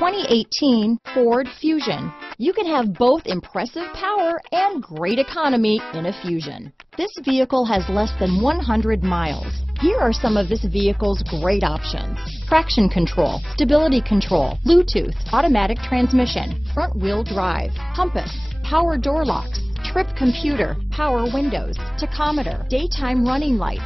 2018 Ford Fusion. You can have both impressive power and great economy in a Fusion. This vehicle has less than 100 miles. Here are some of this vehicle's great options. Traction control, stability control, Bluetooth, automatic transmission, front wheel drive, compass, power door locks, trip computer, power windows, tachometer, daytime running lights,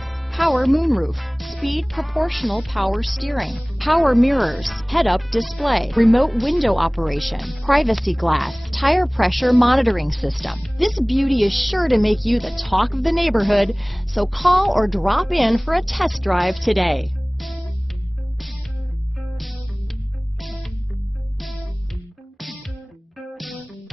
power moonroof, speed proportional power steering, power mirrors, head-up display, remote window operation, privacy glass, tire pressure monitoring system. This beauty is sure to make you the talk of the neighborhood, so call or drop in for a test drive today.